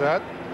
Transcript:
desejado